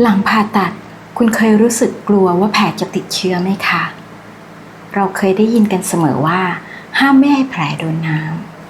หลังผ่าตัดคุณเคยรู้สึกกลัวว่าแผลจะติดเชื้อไหมคะ เราเคยได้ยินกันเสมอว่า ห้ามไม่ให้แผลโดนน้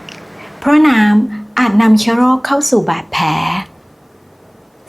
ำ เพราะน้ำอาจนำเชื้อโรคเข้าสู่บาดแผล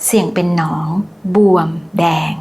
เสี่ยงเป็นหนอง บวม แดง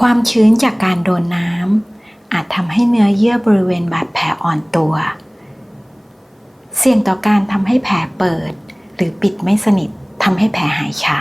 ความชื้นจากการโดนน้ำอาจทำให้เนื้อเยื่อบริเวณบาดแผลอ่อนตัว เสี่ยงต่อการทำให้แผลเปิด หรือปิดไม่สนิททำให้แผลหายชา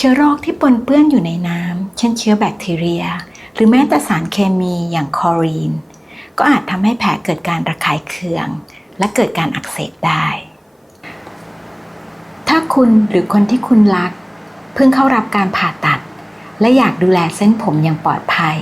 เชื้อโรคที่ปนเปื้อนอยู่ในน้ำเช่นเชื้อแบคทีเรีย หรือแม้แต่สารเคมีอย่างคลอรีน ก็อาจทำให้แผลเกิดการระคายเคือง และเกิดการอักเสบได้ ถ้าคุณหรือคนที่คุณรัก เพิ่งเข้ารับการผ่าตัด และอยากดูแลเส้นผมอย่างปลอดภัย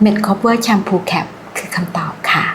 เม็ดคอปเวอร์แชมพูแคปคือคำตอบค่ะ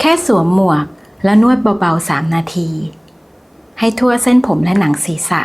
แค่สวมหมวกแล้วนวดเบาๆ 3 นาที ให้ทั่วเส้นผมและหนังศีรษะ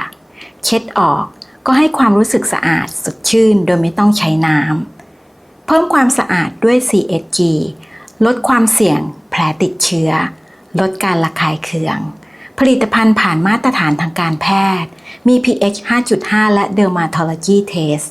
เช็ดออกก็ให้ความรู้สึกสะอาดสดชื่นโดยไม่ต้องใช้น้ำ เพิ่มความสะอาดด้วย CSG ลดความเสี่ยง แผลติดเชื้อ ลดการระคายเคือง ผลิตภัณฑ์ผ่านมาตรฐานทางการแพทย์ มี pH 5.5 และ Dermatology Test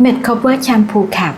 เม็ด Cover Shampoo Cap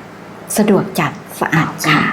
สะดวกจัดสะอาดค่ะ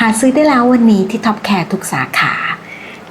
หาซื้อได้แล้ววันนี้ที่ท็อปแคร์ทุกสาขา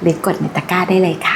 หรือกดในตะกร้าได้เลยค่ะ